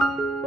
you